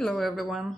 Hello everyone!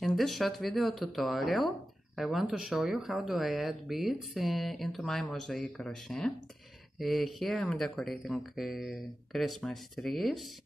In this short video tutorial I want to show you how do I add beads uh, into my mosaic crochet. Uh, here I'm decorating uh, Christmas trees.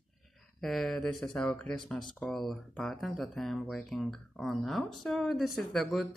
This is our Christmas call pattern that I am working on now. So this is the good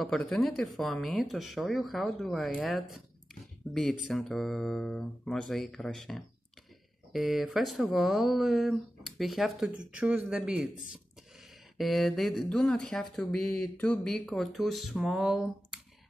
opportunity for me to show you how do I add beads into mosaic crochet. Uh, first of all, uh, we have to choose the beads. Uh, they do not have to be too big or too small.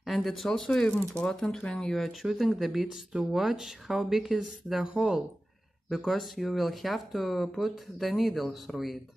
And it's also important when you are choosing the beads to watch how big is the hole because you will have to put the needle through it.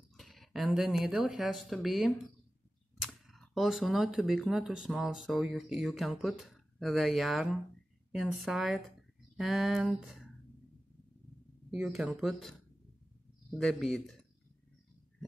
And the needle has to be also not too big, not too small, so you, you can put the yarn inside and you can put the bead.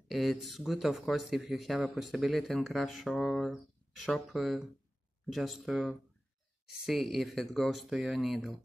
It's good, of course, if you have a possibility in craft shop uh, just to see if it goes to your needle.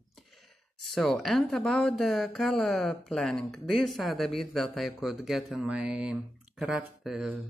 So, and about the color planning, these are the beads that I could get in my craft uh,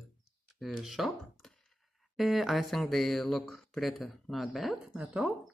uh, shop. Uh, I think they look pretty not bad at all.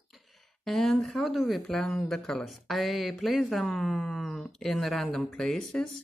And how do we plan the colors? I place them in random places,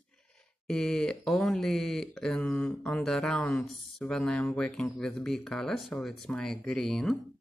uh, only in, on the rounds when I'm working with B color, so it's my green.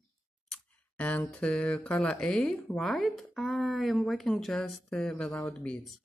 And uh, color A, white, I am working just uh, without beads.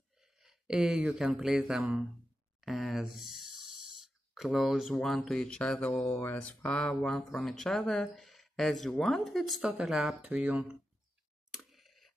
you can place them as close one to each other or as far one from each other as you want. It's totally up to you.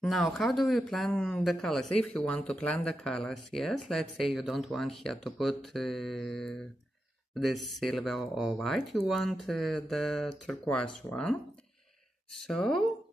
Now, how do we plan the colors? If you want to plan the colors, yes, let's say you don't want here to put uh, this silver or white, you want uh, the turquoise one. So,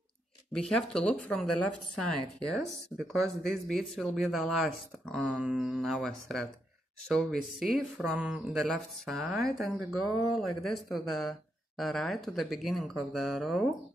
we have to look from the left side, yes, because these beads will be the last on our thread. So we see from the left side and we go like this to the right, to the beginning of the row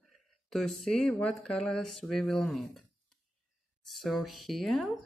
to see what colors we will need. So here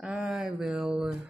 I will,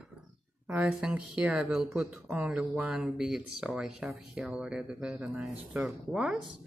I think here I will put only one bead, so I have here already very nice turquoise.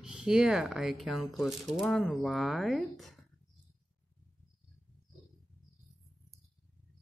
Here I can put one white,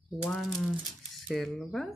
one silver,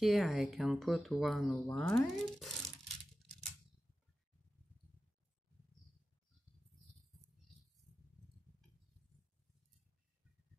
here I can put one white.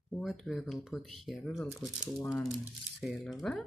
What we will put here? We will put one silver.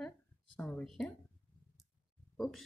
Eh, somewhere here. Oops.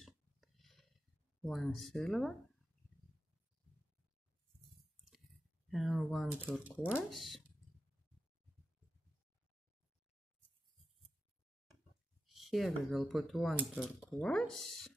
One silver. And one turquoise Here we will put one turquoise.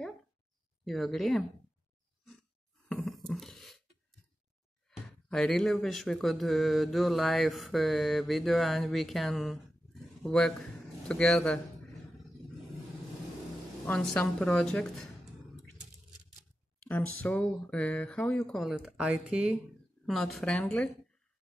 Yeah, you agree? I really wish we could uh, do live uh, video and we can work together on some project. I'm so, uh, how you call it, IT not friendly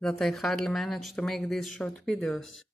that I hardly manage to make these short videos.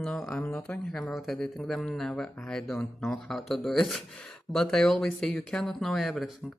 No, I'm not talking about editing them, never. I don't know how to do it. but I always say you cannot know everything.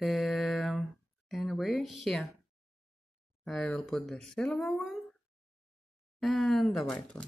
Uh, anyway, here I will put the silver one and the white one.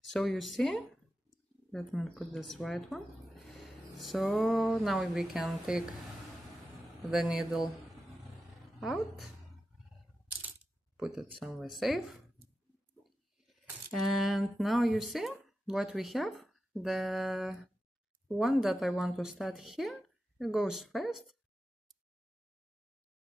So you see, let me put this white one. So now we can take the needle out, put it somewhere safe and now you see what we have. The one that I want to start here. Goes first.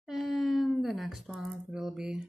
And the next one will be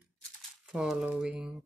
following.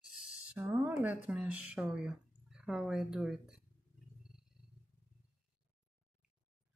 So let me show you how I do it.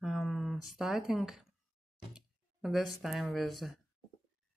I'm starting this time with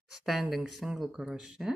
standing single crochet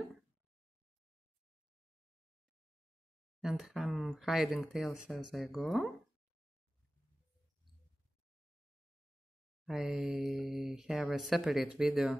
and I'm hiding tails as I go. I have a separate video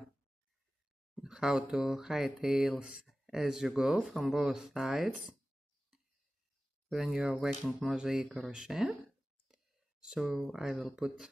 how to hide tails as you go from both sides when you are working mosaic crochet so I will put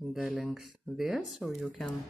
the links there so you can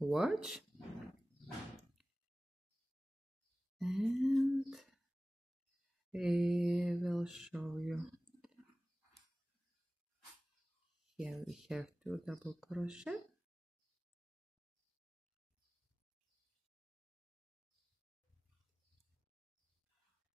watch and I will show you. Here we have two double crochet.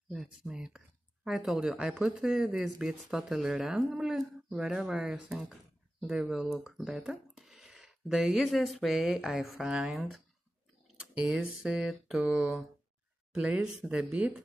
Let's make. I told you I put uh, these beads totally randomly wherever I think they will look better. The easiest way I find is uh, to place the bead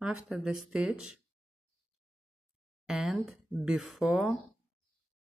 after the stitch and before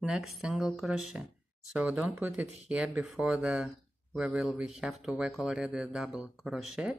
next single crochet. So don't put it here before the where will we have to work already double crochet.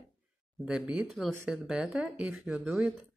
The bead will sit better if you do it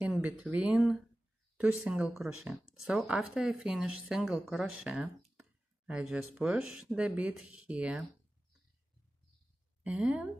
in between two single crochet. So after I finish single crochet I just push the bead here and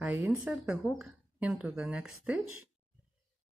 I insert the hook into the next stitch.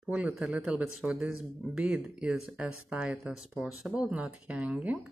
Pull it a little bit so this bead is as tight as possible not hanging.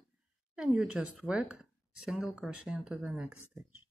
And you just work single crochet into the next stitch.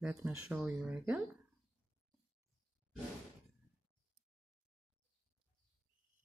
Let me show you again.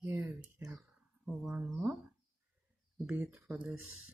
Here we have one more bead for this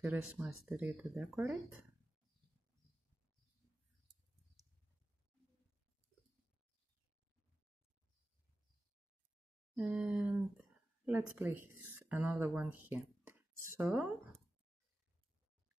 Christmas tree to decorate let's place another one here. So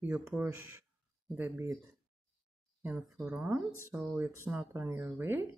you push the bead in front so it's not on your way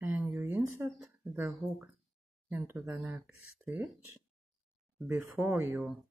and you insert the hook into the next stitch. Before you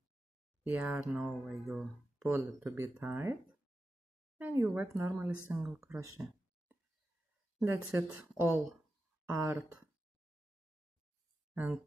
yarn over you pull it to be tight and you work normally single crochet. That's it. All art and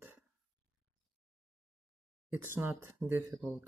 it's not difficult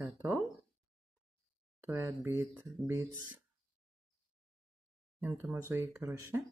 at all to add bead, beads into mosaic crochet.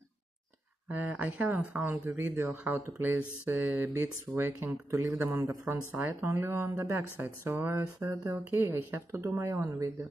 Uh, I haven't found the video how to place uh, beads working to leave them on the front side, only on the back side. So I said, okay, I have to do my own video.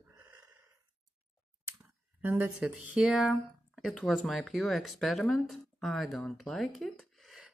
And that's it. Here it was my pure experiment. I don't like it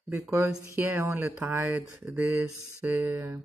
because here I only tied this uh,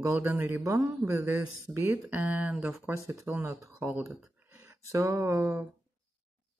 golden ribbon with this bead and of course it will not hold it. So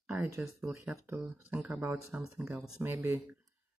I just will have to think about something else. Maybe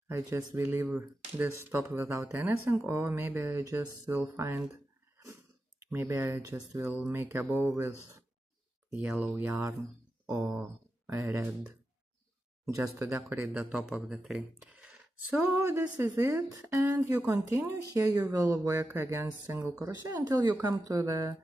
I just will leave this top without anything or maybe I just will find, maybe I just will make a bow with yellow yarn or red just to decorate the top of the tree. So this is it and you continue. Here you will work against single crochet until you come to the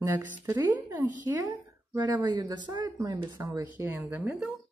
next three and here wherever you decide, maybe somewhere here in the middle,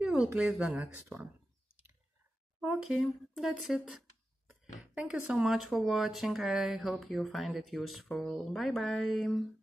you will place the next one. Okay, that's it. Thank you so much for watching. I hope you find it useful. Bye bye.